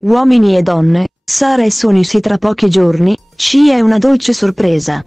Uomini e donne, Sara e Sonisi tra pochi giorni, ci è una dolce sorpresa.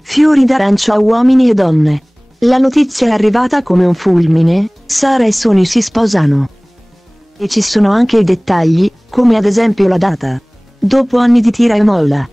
Fiori d'arancio a uomini e donne. La notizia è arrivata come un fulmine, Sara e Sony si sposano. E ci sono anche i dettagli, come ad esempio la data. Dopo anni di tira e molla.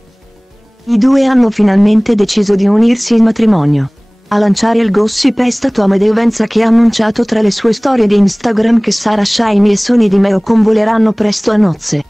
I due hanno finalmente deciso di unirsi in matrimonio. A lanciare il gossip è stato Amedeo Venza che ha annunciato tra le sue storie di Instagram che Sara Shiny e Sony Di Meo convoleranno presto a nozze.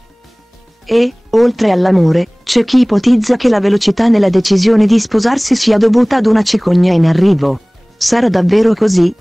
E, oltre all'amore, c'è chi ipotizza che la velocità nella decisione di sposarsi sia dovuta ad una cicogna in arrivo. Sarà davvero così?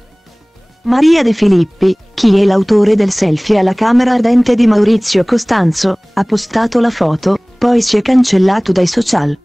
Maria De Filippi, chi è l'autore del selfie alla camera ardente di Maurizio Costanzo, ha postato la foto, poi si è cancellato dai social.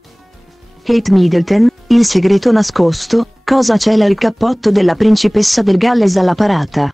Kate Middleton, il segreto nascosto, cosa cela il cappotto della principessa del Galles alla parata.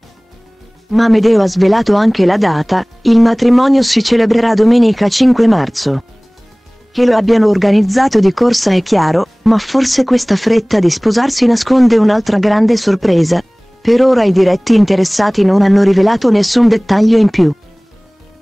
Ma Amedeo ha svelato anche la data, il matrimonio si celebrerà domenica 5 marzo. Che lo abbiano organizzato di corsa è chiaro, ma forse questa fretta di sposarsi nasconde un'altra grande sorpresa. Per ora i diretti interessati non hanno rivelato nessun dettaglio in più.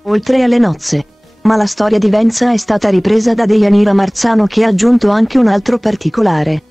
Oltre alle nozze. Ma la storia di Venza è stata ripresa da Deianira Marzano che ha aggiunto anche un altro particolare.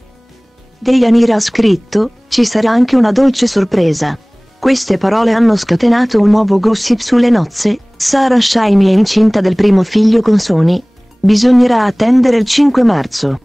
Deianira ha scritto, ci sarà anche una dolce sorpresa. Queste parole hanno scatenato un nuovo gossip sulle nozze, Sara Shaimi è incinta del primo figlio con Sony. Bisognerà attendere il 5 marzo.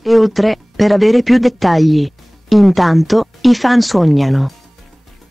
E oltre, per avere più dettagli. Intanto, i fan sognano.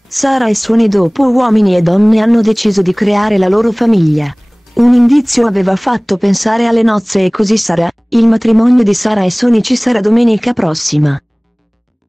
Sara e Sony dopo Uomini e Donne hanno deciso di creare la loro famiglia. Un indizio aveva fatto pensare alle nozze e così sarà, il matrimonio di Sara e Sony ci sarà domenica prossima.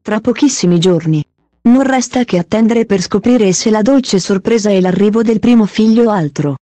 Tra pochissimi giorni. Non resta che attendere per scoprire se la dolce sorpresa è l'arrivo del primo figlio o altro.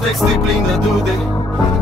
textui plin de dude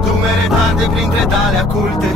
Tu meretate printre tale aculte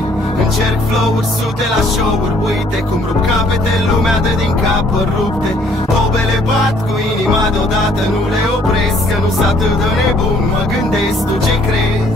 Încerc flow-uri sute la show-uri. Uite cum rup capete lumea de din capăt rupte. Tobele bat cu inima deodată Nu le opresc că nu s atât de nebun. Mă gândesc tu ce crezi?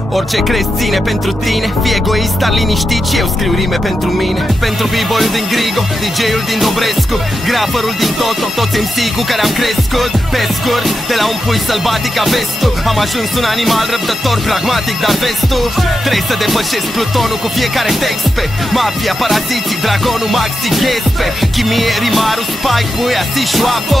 Orice crezi ține pentru tine. Fii egoist, dar liniștit și eu scriu rime pentru mine. Pentru b-boy din Grigo, DJ-ul din Dobrescu Graferul din Toto, toți MC cu care am crescut Pe scurt, de la un pui sălbatic a vestul Am ajuns un animal răbdător, pragmatic, dar vezi tu? Trebuie să depășesc plutonul cu fiecare text pe Mafia, paraziții, dragonul, maxi, ghespe Chimie, rimarul, spike, puia, si, șoapo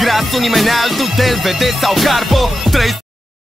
Grasul, nimeni altul, del, vede sau carbo Trei